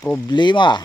problema.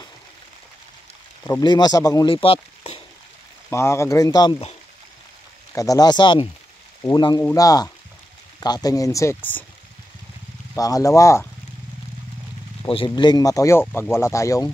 Problema sa bangulipat mga ka-green thumb kadalasan unang una cutting insects. Pangalawa posibleng matoyo pag wala tayong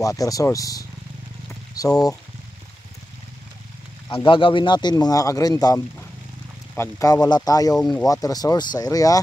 water source. So ang gagawin natin mga ka-green thumb pagka wala tayong water source sa area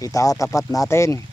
itatapat natin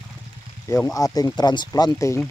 yung ating transplanting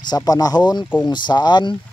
sa panahon kung saan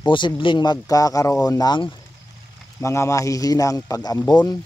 posibleng magkakaroon ng mga mahihinang pag-ambon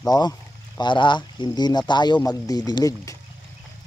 no? para hindi na tayo magdidilig.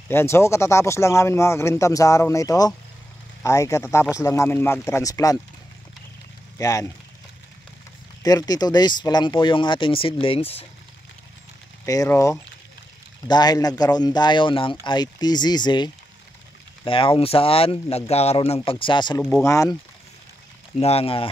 Yan so katatapos lang namin mga grintam sa araw na ito ay katatapos lang namin mag transplant yan. 32 days pa lang po yung ating seedlings pero dahil nagkaroon tayo ng ITZZ kaya kung saan nagkakaroon ng pagsasalubungan ng uh,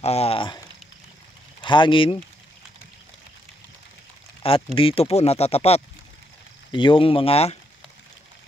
uh, hangin at dito po natatapat yung mga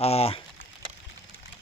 uh,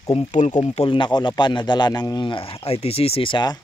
kumpul-kumpul na kaulapan na dala ng ITCC sa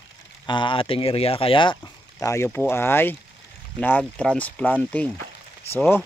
uh, ating area. Kaya tayo po ay nag-transplanting. So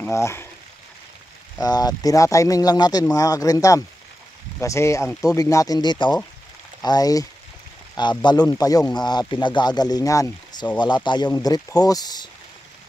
uh, uh, tinatiming lang natin mga kagrintam. Kasi ang tubig natin dito ay uh, balon pa yung uh, pinag-aagalingan. So wala tayong drip hose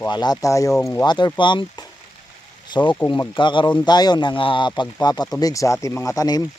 wala tayong water pump. So kung magkakaroon tayo ng uh, pagpapatubig sa ating mga tanim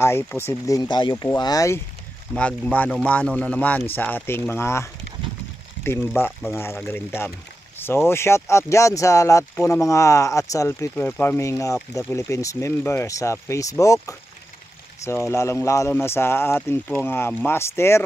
ay posibleng tayo po ay magmano-mano na naman sa ating mga timba mga kagrintam So shout out dyan sa lahat po ng mga Atsal People Farming of the Philippines member sa Facebook. So lalong lalo na sa atin pong uh, master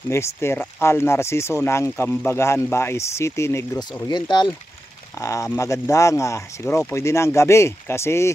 Mr. Al Narciso ng Kambagahan Bais City, Negros Oriental. Uh, magandang uh, siguro pwede nang gabi kasi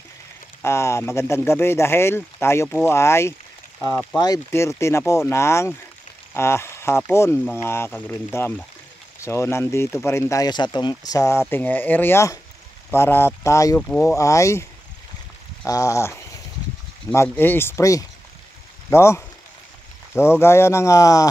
uh, magandang gabi dahil tayo po ay uh, 5.30 na po ng uh, hapon mga kagrindam. So nandito pa rin tayo sa tong sa ating area para tayo po ay uh, mag-e-spray. No? So gaya ng uh,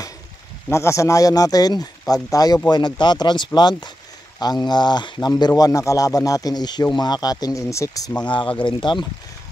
nakasanayan natin, pag tayo po ay nagta-transplant, ang uh, number one na kalaban natin is yung mga cutting insects, mga kagrintam,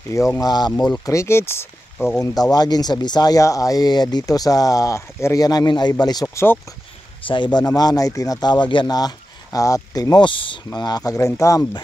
yung uh, mole crickets, o kung tawagin sa Bisaya ay dito sa area namin ay balisok-sok sa iba naman ay tinatawag yan na uh, timos mga kagrentamb.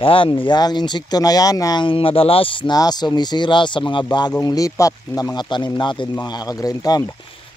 Yan yung insekto na yan ang madalas na sumisira sa mga bagong lipat na mga tanim natin mga kagrentamb.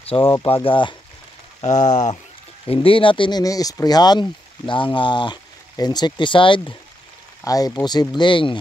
So pag uh, uh, hindi natin ini-sprayhan ng uh, insecticide ay posibleng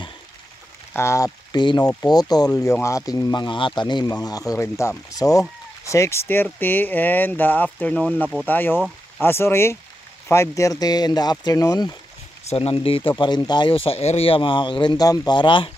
uh, pinopotol yung ating mga tanim mga kagrentamb. So 6.30 in the afternoon na po tayo. Ah, sorry. 5.30 in the afternoon. So, nandito pa rin tayo sa area mga kagrintam para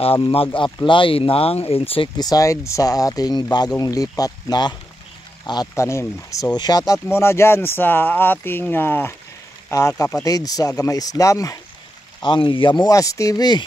uh, mag-apply ng insecticide sa ating bagong lipat na uh, tanim. So, shout out muna dyan sa ating uh, uh, kapatid sa Agama Islam, ang Yamuas TV.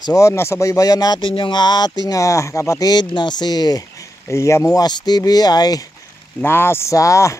So, nasabaybayan natin yung ating uh, kapatid na si Yamuas TV ay nasa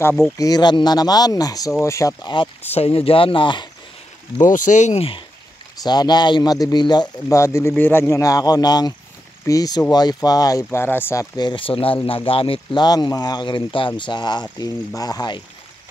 kabukiran na naman. So shout out sa inyo dyan na uh, bossing. Sana ay madeliveran nyo na ako ng piso wifi para sa personal na gamit lang mga kagrintam sa ating bahay.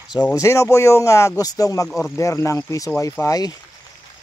So kung sino po yung uh, gustong mag-order ng piso wifi,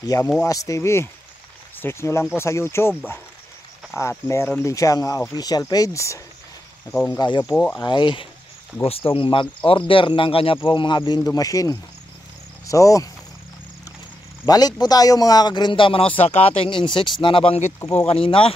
Yamuas TV. Search nyo lang po sa YouTube at meron din siyang official page. Kung kayo po ay gustong mag-order ng kanya pong mga bindo machine. So balik po tayo mga kagrintam ano, sa cutting insects na nabanggit ko po kanina.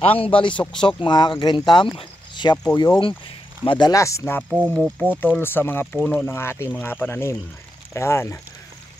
Ang balisoksok mga kagrintam siya po yung madalas na pumuputol sa mga puno ng ating mga pananim. Yan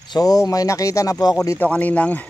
so may nakita na po ako dito kaninang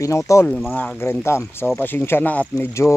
pinutol mga kagrentam so pasensya na at medyo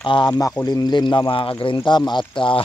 uh, makulimlim na mga kagrentam at uh,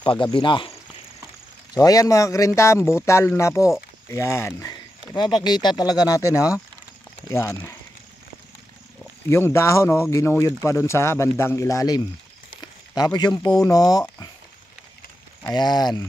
paggabi na. So ayan mga kagrentam butal na po. Yan. Ipapakita talaga natin ha? Yan. Yung dahon no, ginuyod pa doon sa bandang ilalim. Tapos yung puno, ayan,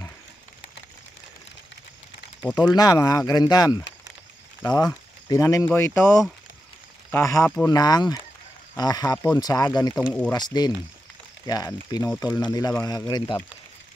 putol na mga grindam. No? Tinanim ko ito kahapon ng uh, hapon sa ganitong oras din. Yan, pinutol na nila mga grindam.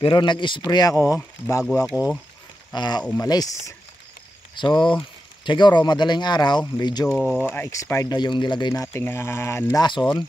Pero nag-spray ako bago ako uh, umalis. So, siguro madaling araw medyo uh, expired na yung nilagay nating uh, lason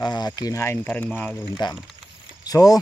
uh, kinain pa rin mga guntam so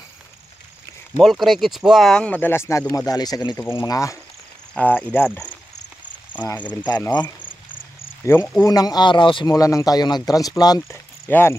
mall crickets po ang madalas na dumadali sa ganito pong mga uh, edad mga guntam no yung unang araw simula nang tayo nag transplant yan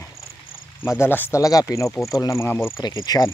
madalas talaga pinuputol ng mga mall crickets yan.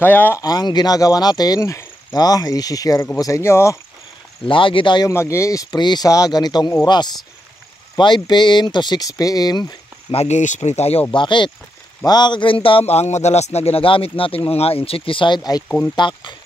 Kaya ang ginagawa natin no, i-share ko po sa inyo lagi tayo mag spray sa ganitong oras. 5pm to 6pm mag spray tayo. Bakit? mga kagrintam ang madalas na ginagamit nating mga insecticide ay contact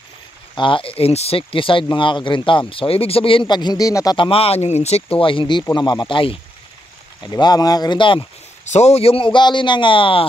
uh, insecticide mga kagrintam. So ibig sabihin pag hindi natatamaan yung insekto ay hindi po namamatay. Eh, di ba mga kagrintam? So yung ugali ng uh,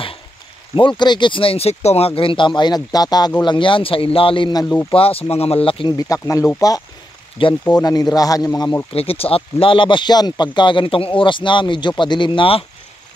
mole crickets na insekto mga kagrintam ay nagtatago lang yan sa ilalim ng lupa sa mga malaking bitak ng lupa. Diyan po naninirahan yung mga mole crickets at lalabas yan. Pagka ganitong oras na medyo padilim na.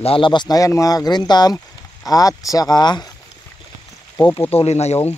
Lalabas na yan mga thumb at saka puputulin na yung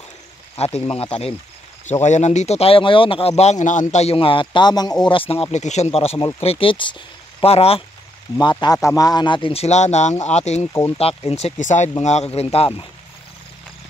ating mga tanim. So kaya nandito tayo ngayon nakaabang inaantay yung uh, tamang oras ng application para sa mole crickets para matatamaan natin sila ng ating contact insecticide mga ka-green thumb.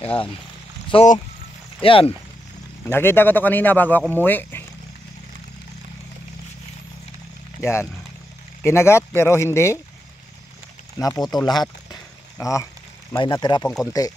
Yan. So, yan. Nakita ko to kanina bago ako umuwi yan. Kinagat pero hindi naputol lahat. Ah, may natira pang konti.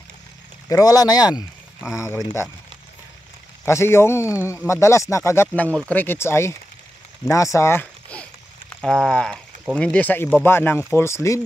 Pero wala na yan, mga karinta. Kasi yung madalas na kagat ng mole crickets ay nasa uh, kung hindi sa ibaba ng full sleeve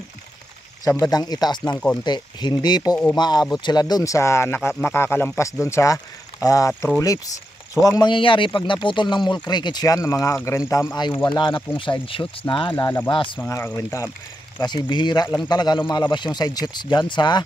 sa bandang itaas ng konti. Hindi po umaabot sila dun sa naka, makakalampas dun sa uh, true lips So ang mangyayari pag naputol ng mole crickets yan mga agrentam ay wala na pong side shoots na lalabas mga agrentam. Kasi bihira lang talaga lumalabas yung side shoots dyan sa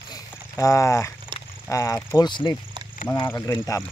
uh, uh, full sleep mga kagrentam.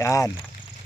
Yan.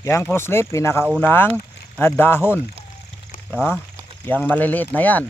Yang sleep pinakaunang uh, dahon. Uh, yang maliliit na yan.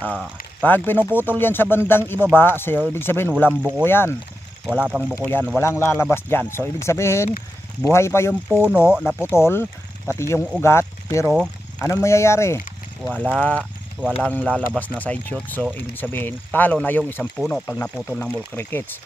Uh, pag pinuputol yan sa bandang ibaba, so ibig sabihin walang buko yan. Wala pang buko yan. Walang lalabas dyan. So ibig sabihin buhay pa yung puno na putol pati yung ugat pero ano mayayari wala walang lalabas na side shoot so ibig sabihin talo na yung isang puno pag naputol ng mole crickets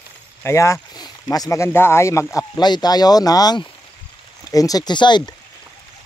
kaya mas maganda ay mag apply tayo ng insecticide.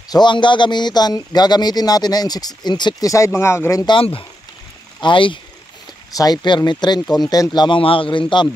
So ang gagamitin gagamitin natin na insecticide mga green thumb ay cypermethrin content lamang mga green thumb.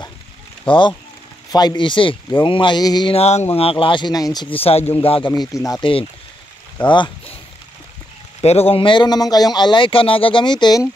So 5 easy. Yung mahihinang mga klase ng insecticide yung gagamitin natin. So, pero kung meron naman kayong alayka na gagamitin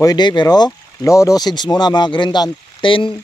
pwede pero low dosage muna mga green thumb. 10,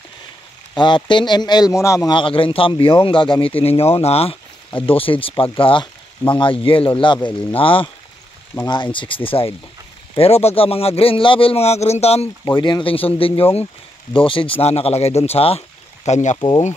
uh, 10 ml muna mga ka-green thumb yung gagamitin ninyo na uh, dosage pagka mga yellow level na mga insecticide pero pagka mga green level mga green thumb pwede nating sundin yung dosage na nakalagay doon sa kanya pong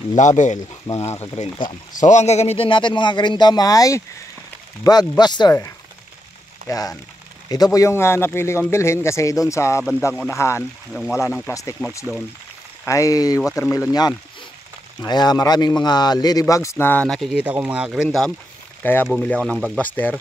label mga kagrintam. So ang gagamitin natin mga kagrintam ay bugbuster. Yan. Ito po yung uh, napili kong bilhin kasi doon sa bandang unahan, yung wala ng plastic marks doon, ay watermelon yan. Kaya maraming mga ladybugs na nakikita ko mga grindam. Kaya bumili ako ng bugbuster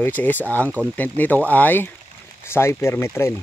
which is ang content nito ay cypermethrin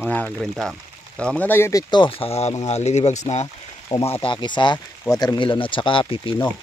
mga grindam. So maganda yung epekto sa mga ladybugs na umaatake sa watermelon at saka pipino.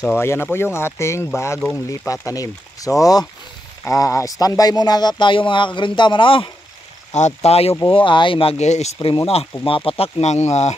So ayan na po yung ating bagong lipat tanim. So uh, standby muna tayo mga kagrintam ano? At tayo po ay mag-spray muna. Pumapatak ng uh,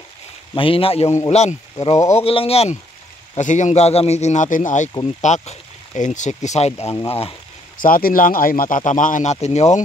mahina yung ulan. Pero okay lang yan. Kasi yung gagamitin natin ay contact insecticide. Ang uh, sa atin lang ay matatamaan natin yung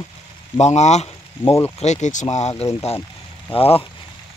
mga mole crickets mga kagrintam. So,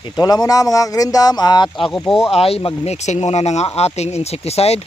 ito lang muna mga grindam at ako po ay magmixing muna ng ating insecticide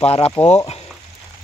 para po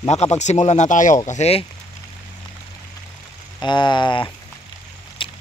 makapagsimula na tayo kasi uh,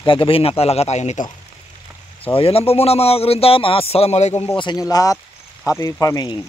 gagabihin na talaga tayo nito. So yun lang po muna mga karintam. Assalamualaikum po sa inyo lahat. Happy farming.